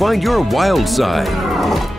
find your wild side,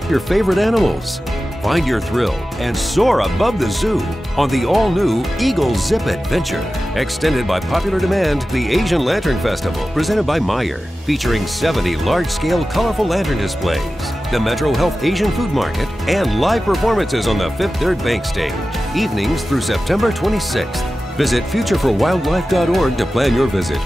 your favorite animals. Find your thrill and soar above the zoo on the all-new Eagle Zip Adventure. Extended by popular demand, the Asian Lantern Festival, presented by Meijer, featuring 70 large-scale colorful lantern displays, the MetroHealth Asian Food Market, and live performances on the Fifth Third Bank stage, evenings through September 26th. Visit futureforwildlife.org to plan your visit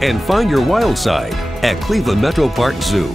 and find your wild side at Cleveland Metroparks Zoo.